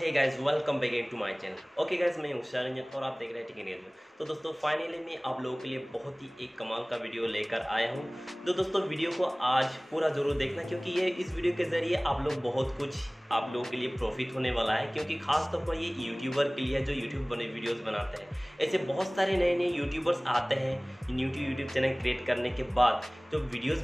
Hey guys welcome back to my channel okay guys मैं उषा शरंजन और आप देख रहे हैं टिकी न्यूज़ तो दोस्तों फाइनली मैं आप लोगों के लिए बहुत ही एक कमाल का वीडियो लेकर आया हूँ। तो दोस्तों वीडियो को आज पूरा ज़रूर देखना क्योंकि ये इस वीडियो के ज़रिए आप लोग बहुत कुछ आप लोगों के लिए प्रॉफिट होने वाला है, क्योंकि खास तौर पर ये यूट्यूबर के लिए जो यूट्यूब बने वीडियोस बनाते हैं। ऐसे बहुत सारे नए नए यूट्यूबर्स आते हैं यूट्यूब यूट्यूब चैनल क्रिएट करने के बाद। जो वीडियोस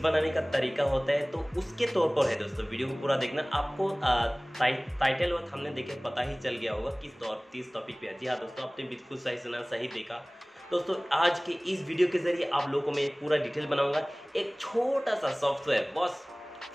बनाने का तरीका होता है तो उसके तौर पर है दोस्तों वीडियो को पूरा देखना। आपको टाइटल और हमने देखे पता ही चल गया होगा किस तौर, किस टॉपिक पे है। जी हाँ दोस्तों, आपने बिल्कुल सही सुना, सही देखा। दोस्तों, आज के इस वीडियो के ज़रिए आप लोगों को मैं पूरा डिटेल बनाऊँगा। एक छोटा सा सॉफ्टवेयर बस।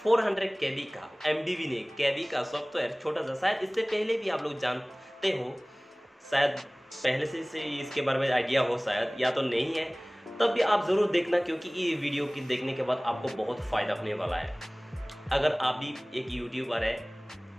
400 केबी का एम डी नहीं केबी का सॉफ्टवेयर छोटा सा शायद इससे पहले भी आप लोग जानते हो शायद पहले से, से इसके बारे में आइडिया हो शायद या तो नहीं है तब भी आप ज़रूर देखना क्योंकि ये वीडियो की देखने के बाद आपको बहुत फ़ायदा होने वाला है। अगर आप भी एक यूट्यूबर है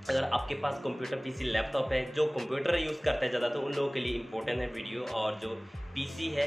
अगर आपके पास कंप्यूटर पीसी लैपटॉप है जो कंप्यूटर यूज़ करते हैं ज़्यादा तो उन लोगों के लिए इम्पोर्टेंट है वीडियो और जो पीसी है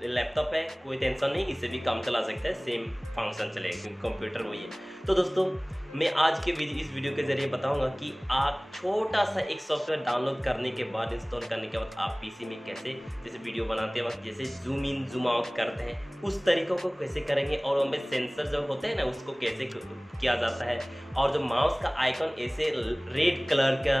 लैपटॉप है, कोई टेंशन नहीं इससे भी काम चला सकते हैं सेम फ़ंक्शन चलेगा, क्योंकि कंप्यूटर वही है। तो दोस्तों, मैं आज के इस वीडियो के ज़रिए बताऊँगा कि आप छोटा सा एक सॉफ्टवेयर डाउनलोड करने के बाद इंस्टॉल करने के बाद आप पीसी में कैसे, जैसे वीडियो बनाते वक्त, जैसे जूम इन जूम आउट करते हैं, उस तरीक़ों को कैसे करेंगे और उनमें सेंसर जो होते हैं ना, उसको कैसे किया जाता है। और जो माउस का आइकॉन ऐसे रेड कलर का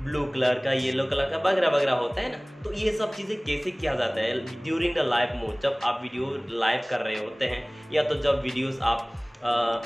ब्लू कलर का येलो कलर का वगैरह वगैरह होता है ना? तो ये सब चीज़ें कैसे किया जाता है ड्यूरिंग द लाइव मोड जब आप वीडियो लाइव कर रहे होते हैं या तो जब वीडियोस आप आ,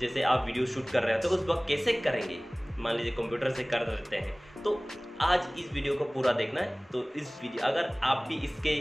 जैसे आप वीडियो शूट कर रहे हो तो उस वक्त कैसे करेंगे? मान लीजिए कंप्यूटर से कर देते हैं। तो आज इस वीडियो को पूरा देखना है। तो इस वीडियो अगर आप भी इसके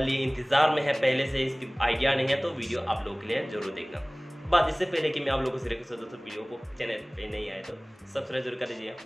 लिए इंतज़ार में है पहले से इसकी आइडिया नहीं है तो वीडियो आप लोगों के लिए ज़रूर देखना। बात इससे पहले कि मैं आप लोगों से रिक्वेस्ट दोस्तों वीडियो को चैनल पे नहीं आए तो सब्सक्राइब ज़रूर कर दीजिए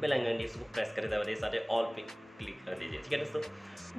बेल आइकन इसको प्रेस कर दे सारे ऑल पे क्लिक कर दीजिए, ठीक है दोस्तों?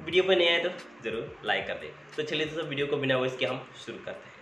वीडियो पर नहीं आए तो ज़रूर लाइक कर दे। तो चलिए दोस्तों, वीडियो को बिना वॉइस के हम शुरू करते हैं।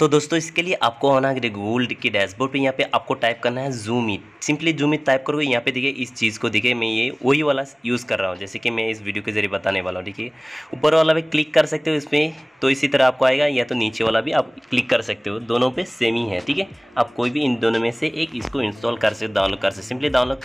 तो दोस्तों, इसके लिए आपको आना है गूगल के डैशबोर्ड पे यहाँ पे आपको टाइप करना है zoom it simply zoom it type करोगे, यहाँ पे देखिए इस चीज़ को देखिए, मैं ये वही वाला यूज़ कर रहा हूँ, जैसे कि मैं इस वीडियो के ज़रिए बताने वाला हूँ देखिए ऊपर वाला भी क्लिक कर सकते हो इसमें तो इसी तरह आपको आएगा, या तो नीचे वाला भी आप क्लिक कर सकते हो, दोनों पर सेम ही है, ठीक है? आप कोई भी इन दोनों में से एक इसको इंस्टॉल कर सकते डाउनलोड कर सकते सिंपली डाउनलोड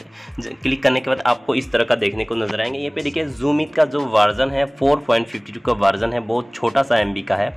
क्लिक करने के बाद आपको इस तरह का देखने को नज़र आएँगे। यहाँ पे देखिए जूम इट का जो वर्जन है फोर का वर्जन है, बहुत छोटा सा एमबी का है।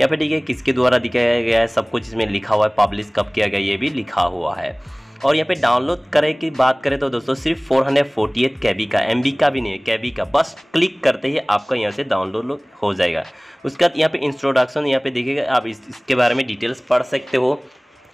यहाँ पे देखिए किसके द्वारा दिखाया गया है सब कुछ इसमें लिखा हुआ है पब्लिश कब किया गया ये भी लिखा हुआ है। और यहाँ पे डाउनलोड करें की बात करें तो दोस्तों सिर्फ़ फोर हंड्रेड कैबी का एमबी का भी नहीं है कैबी का। बस क्लिक करते ही आपका यहाँ से डाउनलोड हो जाएगा। उसके बाद यहाँ पे इंट्रोडक्शन यहाँ पे देखिएगा आप इस, इसके बारे में डिटेल्स पढ़ सकते हो।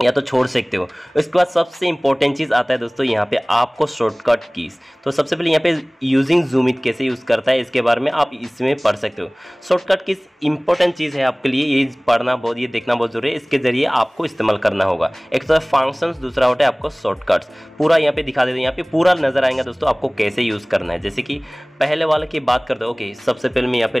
या तो छोड़ सकते हो। उसके बाद सबसे इंपॉर्टेंट चीज़ आता है दोस्तों, यहाँ पे आपको शॉर्टकट कीज़ तो सबसे पहले यहाँ पे यूजिंग जूम कैसे यूज़ करता है, इसके बारे में आप इसमें पढ़ सकते हो। शॉर्टकट कीज़ इंपॉर्टेंट चीज़ है आपके लिए, ये पढ़ना बहुत, ये देखना बहुत ज़रूरी है। इसके ज़रिए आपको इस्तेमाल करना होगा। एक तो फ़ंक्शन दूसरा होता है आपको शॉर्टकट्स पूरा यहाँ पे दिखा देते हैं, यहाँ पे पूरा नज़र आएगा दोस्तों, आपको कैसे यूज़ करना है। जैसे कि पहले वाले की बात करते ओके सबसे पहले मैं यहाँ पे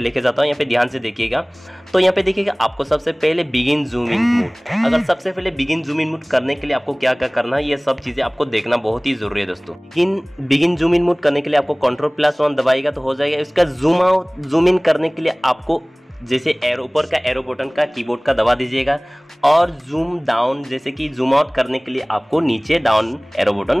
लेके जाता हूँ, यहाँ पे ध्यान से देखिएगा। तो यहाँ पे देखिएगा, आपको सबसे पहले बिगिन जूम इन मोड अगर सबसे पहले बिगिन जूम इन मूड करने के लिए आपको क्या क्या करना है, ये सब चीज़ें आपको देखना बहुत ही ज़रूरी है दोस्तों। Begin begin zoom in mode करने के लिए आपको कंट्रोल प्लस वन दबाएगा तो हो जाएगा। इसका जूम आउट जूम इन करने के लिए आपको जैसे एरो ऊपर का एरो बटन का कीबोर्ड का दबा दीजिएगा और जूम डाउन जैसे कि जूम आउट करने के लिए आपको नीचे डाउन एरो बटन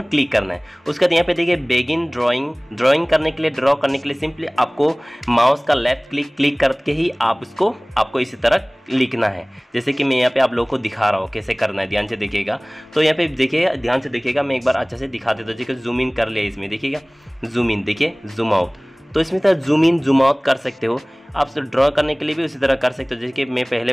क्लिक करना है। उसके बाद यहाँ पे देखिए बेगिन ड्राइंग ड्राइंग करने के लिए ड्रॉ करने के लिए सिंपली आपको माउस का लेफ़्ट क्लिक क्लिक करके ही आप उसको आपको इसी तरह लिखना है। जैसे कि मैं यहाँ पे आप लोगों को दिखा रहा हूँ कैसे करना है, ध्यान से देखिएगा। तो यहाँ पे देखिए, ध्यान से देखिएगा, मैं एक बार अच्छा से दिखा देता हूँ देखिए जूम इन कर लिया इसमें, देखिएगा। जूम इन देखिए जूम आउट तो इसमें तरह जूम इन जूम आउट कर सकते हो। आप ड्रॉ करने के लिए भी उसी तरह कर सकते हो। जैसे कि मैं पहले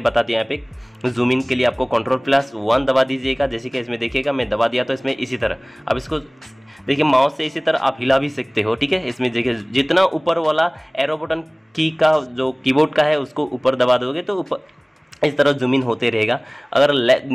बता दिया यहाँ पे जूम इन के लिए आपको कंट्रोल प्लस वन दबा दीजिएगा। जैसे कि इसमें देखिएगा, मैं दबा दिया तो इसमें इसी तरह। अब इसको, देखिए माउस से इसी तरह आप हिला भी सकते हो, ठीक है? इसमें देखिए, जितना ऊपर वाला एरो बटन की का जो कीबोर्ड का है, उसको ऊपर दबा दोगे तो ऊपर इस तरह जूम इन होते रहेगा। अगर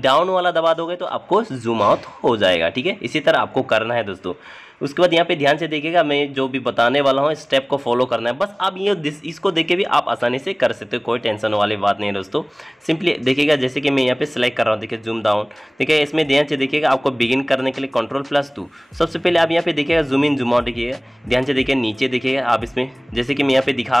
डाउन वाला दबा दोगे तो आपको जूम आउट हो जाएगा, ठीक है? इसी तरह आपको करना है दोस्तों। उसके बाद यहाँ पे ध्यान से देखिएगा, मैं जो भी बताने वाला हूँ स्टेप को फॉलो करना है। बस आप ये इसको देख भी आप आसानी से कर सकते हो, कोई टेंशन वाली बात नहीं है दोस्तों। सिंपली देखिएगा, जैसे कि मैं यहाँ पे सिलेक्ट कर रहा हूँ, देखिए जूम डाउन देखिए, इसमें ध्यान से देखिएगा, आपको बिगिन करने के लिए कंट्रोल प्लस टू सबसे पहले आप यहाँ पे देखिएगा जूम इन जूम आउट देखिएगा। ध्यान से देखिए, नीचे देखिएगा आप इसमें, जैसे कि मैं यहाँ पे दिखा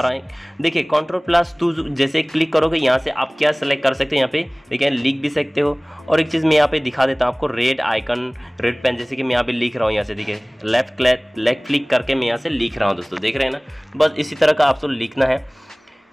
रहा हूँ। देखिए कंट्रोल प्लस टू जैसे क्लिक करोगे, यहाँ से आप क्या सेलेक्ट कर सकते हो, यहाँ पे देखिए, लिख भी सकते हो। और एक चीज़ मैं यहाँ पे दिखा देता हूँ आपको रेड आइकन रेड पेन जैसे कि मैं यहाँ पे लिख रहा हूँ, यहाँ से देखिए लेफ़्ट लेफ़्ट क्लिक करके मैं यहाँ से लिख रहा हूँ दोस्तों, देख रहे हैं ना? बस इसी तरह का आपको लिखना है।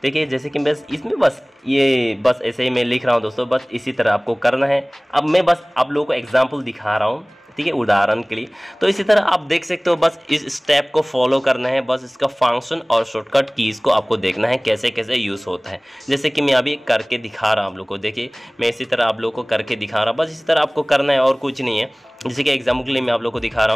देखिए, जैसे कि बस इसमें बस ये बस ऐसे ही मैं लिख रहा हूँ दोस्तों, बस इसी तरह आपको करना है। अब मैं बस आप लोगों को एग्ज़ाम्पल दिखा रहा हूँ, ठीक है, उदाहरण के लिए। तो इसी तरह आप देख सकते हो बस इस स्टेप को फॉलो करना है, बस इसका फ़ंक्शन और शॉर्टकट कीज़ को आपको देखना है, कैसे कैसे यूज़ होता है। जैसे कि मैं अभी करके दिखा रहा हूँ आप लोग को, देखिए, मैं इसी तरह आप लोग को करके दिखा रहा हूँ। बस इसी तरह आपको करना है और कुछ नहीं है। जैसे कि एग्ज़ाम्पल के लिए मैं आप लोग को दिखा रहा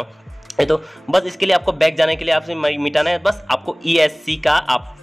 हूँ। तो बस इसके लिए आपको बैक जाने के लिए आपसे मिटाना है। बस आपको ई e का आप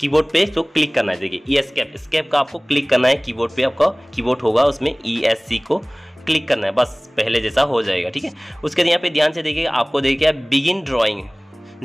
कीबोर्ड पे तो क्लिक करना है। देखिए ई स्केप स्केप का आपको क्लिक करना है। कीबोर्ड पे आपका कीबोर्ड होगा, उसमें सी को क्लिक करना है। बस पहले जैसा हो जाएगा, ठीक है? उसके बाद यहाँ पे ध्यान से देखिए, आपको देखिए begin drawing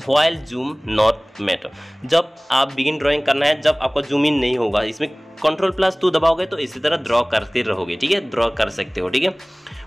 while zoom not matter जब आप बिगिन ड्राइंग करना है, जब आपको जूम इन नहीं होगा, इसमें कंट्रोल प्लस टू दबाओगे तो इसी तरह ड्रॉ करते रहोगे, ठीक है? ड्रॉ कर सकते हो, ठीक है?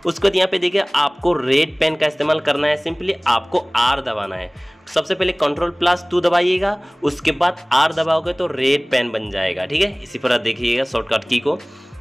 उसके बाद यहाँ पे देखिए, आपको रेड पेन का इस्तेमाल करना है सिंपली आपको आर दबाना है। सबसे पहले कंट्रोल प्लस टू दबाइएगा, उसके बाद आर दबाओगे तो रेड पेन बन जाएगा, ठीक है? इसी तरह देखिएगा शॉर्टकट की को।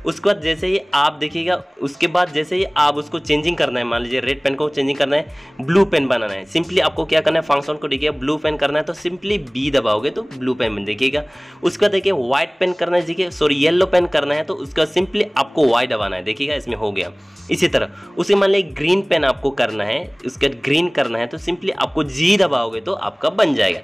उसके बाद जैसे ही आप देखिएगा, उसके बाद जैसे ही आप उसको चेंजिंग करना है, मान लीजिए रेड पेन को चेंजिंग करना है ब्लू पेन बनाना है। सिंपली आपको क्या करना है फ़ंक्शन को देखिए ब्लू पेन करना है तो सिंपली बी दबाओगे तो ब्लू पेन बन देखिएगा। उसके बाद देखिए व्हाइट पेन करना है, देखिए सॉरी येलो पेन करना है तो उसका सिंपली आपको वाई दबाना है, देखिएगा, इसमें हो गया। इसी तरह, उसे मान लीजिए ग्रीन पेन आपको करना है, उसका ग्रीन करना है तो सिंपली आपको जी दबाओगे तो आपका बन जाएगा।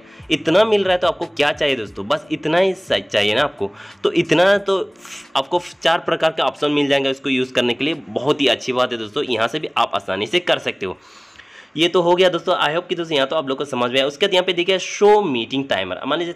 इतना मिल रहा है तो आपको क्या चाहिए दोस्तों? बस इतना ही चाहिए ना आपको। तो इतना तो आपको चार प्रकार के ऑप्शन मिल जाएँगे इसको यूज़ करने के लिए। बहुत ही अच्छी बात है दोस्तों, यहाँ से भी आप आसानी से कर सकते हो। ये तो हो गया दोस्तों आई होप कि दोस्तों यहाँ तो आप लोग को समझ में आया। उसके बाद यहाँ पे देखिए शो मीटिंग टाइमर मान लीजिए,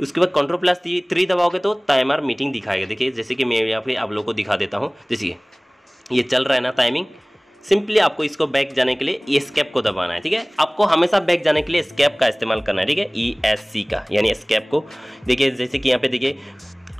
उसके बाद कंट्रोल प्लस थ्री दबाओगे तो टाइमर मीटिंग दिखाएगा। देखिए, जैसे कि मैं यहाँ पे आप लोग को दिखा देता हूँ। जैसे ये चल रहा है ना टाइमिंग सिंपली आपको इसको बैक जाने के लिए स्केप को दबाना है, ठीक है? आपको हमेशा बैक जाने के लिए स्केप का इस्तेमाल करना है, ठीक है? ई एस सी का, यानी स्केप को। देखिए, जैसे कि यहाँ पे देखिए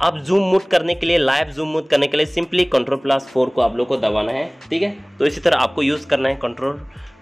आप जूम मूट करने के लिए लाइव जूम मूट करने के लिए सिंपली कंट्रोल प्लस फोर को आप लोग को दबाना है, ठीक है? तो इसी तरह आपको यूज़ करना है कंट्रोल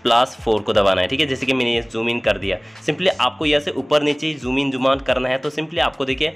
प्लस फोर को दबाना है, ठीक है? जैसे कि मैंने ये जूम इन कर दिया। सिंपली आपको यहाँ से ऊपर नीचे जूम इन जूम आउट करना है तो सिंपली आपको देखिए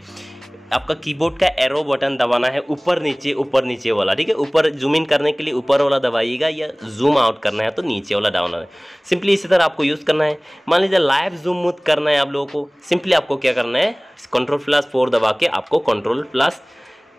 आपका कीबोर्ड का एरो बटन दबाना है, ऊपर नीचे ऊपर नीचे वाला, ठीक है? ऊपर जूम इन करने के लिए ऊपर वाला दबाइएगा या जूम आउट करना है तो नीचे वाला डाउन है सिंपली इसी तरह आपको यूज़ करना है। मान लीजिए लाइव जूम मूथ करना है आप लोगों को। सिंपली आपको क्या करना है? कंट्रोल प्लस फोर दबा के आपको कंट्रोल प्लस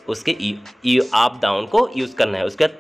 उसके आप डाउन को यूज़ करना है। उसके बाद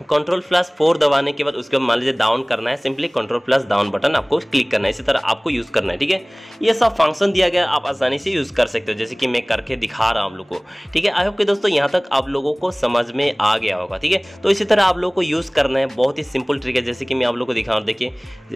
कंट्रोल प्लस फोर दबाने के बाद उसके मान लीजिए डाउन करना है simply control plus down button आपको क्लिक करना है। इसी तरह आपको यूज़ करना है, ठीक है? ये सब फ़ंक्शन दिया गया, आप आसानी से यूज़ कर सकते हो, जैसे कि मैं करके दिखा रहा हूँ आप लोग को, ठीक है? आई होप कि दोस्तों यहाँ तक आप लोगों को समझ में आ गया होगा, ठीक है? तो इसी तरह आप लोग को यूज़ करना है, बहुत ही सिंपल ट्रिक है, जैसे कि मैं आप लोग को दिखा रहा हूँ, देखिए,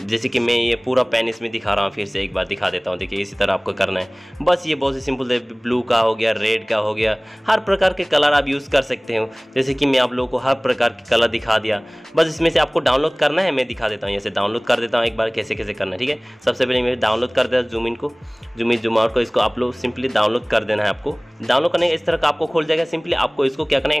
जैसे कि मैं ये पूरा पेन इसमें दिखा रहा हूँ, फिर से एक बार दिखा देता हूँ, देखिए, इसी तरह आपको करना है। बस ये बहुत ही सिंपल ब्लू का हो गया रेड का हो गया, हर प्रकार के कलर आप यूज़ कर सकते हो, जैसे कि मैं आप लोगों को हर प्रकार के कलर दिखा दिया। बस इसमें से आपको डाउनलोड करना है, मैं दिखा देता हूँ जैसे डाउनलोड कर देता हूँ एक बार कैसे कैसे करना है, ठीक है? सबसे पहले मैं डाउनलोड कर देता जूम इन को। जूम इन जूम आउट को इसको आप लोग सिंपली डाउनलोड कर देना है आपको। डाउनलोड करने इस तरह का आपको खोल जाएगा सिंपली आपको इसको क्या करना है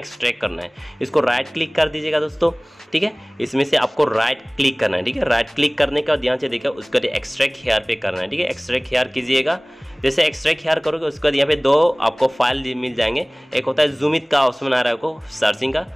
एक्सट्रैक्ट करना है। इसको राइट क्लिक कर दीजिएगा दोस्तों, ठीक है? इसमें से आपको राइट क्लिक करना है, ठीक है? राइट क्लिक करने का ध्यान से देखिए, उसका एक्सट्रैक्ट हेयर पे करना है, ठीक है? एक्सट्रैक्ट हेयर कीजिएगा। जैसे एक्सट्रैक्ट हेयर करोगे, उसके बाद यहाँ पे दो आपको फ़ाइल मिल जाएँगे। एक होता है जूमित का ऑप्शन आ रहा है आपको सर्चिंग का।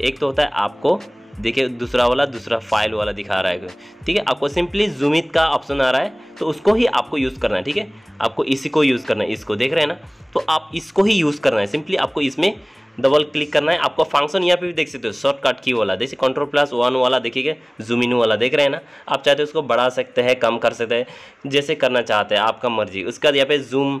एक तो होता है आपको, देखिए, दूसरा वाला, दूसरा फ़ाइल वाला दिखा रहा है। ठीक है, आपको सिंपली जूमित का ऑप्शन आ रहा है तो उसको ही आपको यूज़ करना है, ठीक है? आपको इसी को यूज़ करना है, इसको देख रहे हैं ना? तो आप इसको ही यूज़ करना है सिंपली आपको इसमें डबल क्लिक करना है। आपको फ़ंक्शन यहाँ पे भी देख सकते हो। शॉर्टकट की वाला। जैसे कंट्रोल प्लस वन वाला देखिए जूम इन वाला देख रहे हैं ना? आप चाहते हो उसको बढ़ा सकते हैं, कम कर सकते हैं, जैसे करना चाहते हैं, आपका मर्ज़ी। उसके बाद यहाँ पे जूम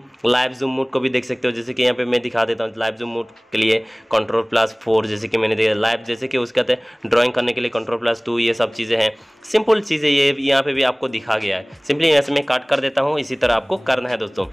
लाइव जूम मोड को भी देख सकते हो। जैसे कि यहाँ पे मैं दिखा देता हूँ लाइव जूम मोड के लिए कंट्रोल प्लस फोर जैसे कि मैंने देखा लाइव जैसे कि उसके बाद ड्रॉइंग करने के लिए कंट्रोल प्लस टू ये सब चीज़ें हैं। सिंपल चीज़ें ये यहाँ पे भी आपको दिखा गया है। सिंपली यहाँ से मैं काट कर देता हूँ। इसी तरह आपको करना है दोस्तों।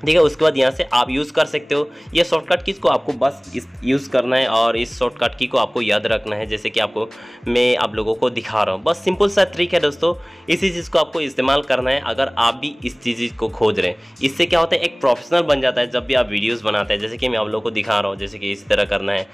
ठीक है, उसके बाद यहाँ से आप यूज़ कर सकते हो। ये शॉर्टकट की को आपको बस इस यूज़ करना है और इस शॉर्टकट की को आपको याद रखना है, जैसे कि आपको मैं आप लोगों को दिखा रहा हूँ। बस सिंपल सा ट्रिक है दोस्तों। इसी चीज़ को आपको इस्तेमाल करना है, अगर आप भी इस चीज़ को खोज रहे हैं। इससे क्या होता है, एक प्रोफेशनल बन जाता है जब भी आप वीडियोज़ बनाते हैं। जैसे कि मैं आप लोगों को दिखा रहा हूँ, जैसे कि इस तरह करना है।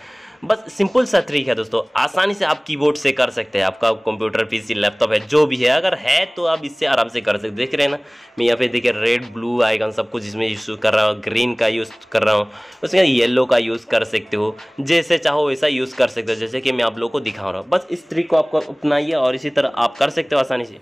बस सिंपल सा ट्रिक है दोस्तों। आसानी से आप कीबोर्ड से कर सकते हैं। आपका कंप्यूटर पीसी लैपटॉप है, जो भी है। अगर है तो आप इससे आराम से कर सकते देख रहे हैं ना, मैं यहाँ पे देखिए रेड ब्लू आइकन सब कुछ इसमें यूज़ कर रहा हूँ ग्रीन का यूज़ कर रहा हूँ। उसके बाद येलो का यूज़ कर सकते हो। जैसे चाहो वैसा यूज़ कर सकते हो, जैसे कि मैं आप लोग को दिखा रहा हूँ। बस इस ट्रिक को आपको अपनाइए और इसी तरह आप कर सकते हो आसानी से।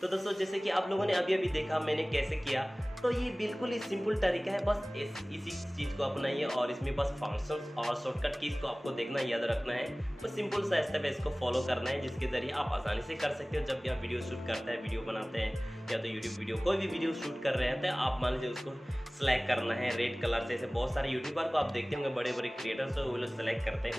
तो दोस्तों, जैसे कि आप लोगों ने अभी अभी देखा, मैंने कैसे किया। तो ये बिल्कुल ही सिंपल तरीका है, बस इस, इसी चीज़ को अपनाइए और इसमें बस फ़ंक्शंस और शॉर्टकट कीज को आपको देखना, याद रखना है। तो सिंपल सा स्टेप है, इसको फॉलो करना है, जिसके ज़रिए आप आसानी से कर सकते हो। जब भी आप वीडियो शूट करते हैं वीडियो बनाते हैं, या तो यूट्यूब वीडियो कोई भी वीडियो शूट कर रहे हैं तो आप मान लीजिए उसको सेलेक्ट करना है रेड कलर से। ऐसे बहुत सारे यूट्यूबर को आप देखते होंगे बड़े बड़े क्रिएटर्स वो लोग सेलेक्ट करते हैं।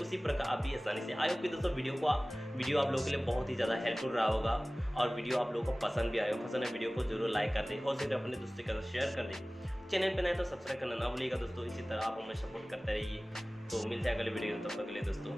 उसी प्रकार आप भी आसानी से आई होप दोस्तों वीडियो को वीडियो आप लोगों के लिए बहुत ही ज़्यादा हेल्पफुल रहा होगा और वीडियो आप लोगों को पसंद भी आए हो, पसंद है वीडियो को ज़रूर लाइक कर दे हो सके अपने दोस्तों के साथ शेयर कर दे। चैनल पर नए तो सब्सक्राइब करना ना भूलिएगा दोस्तों, इसी तरह आप हमें सपोर्ट करते रहिए। तो मिलते हैं अगले वीडियो में, तब तक के लिए दोस्तों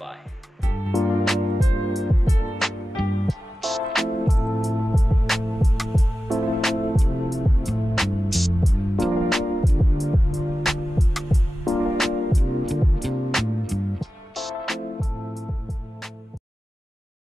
बाय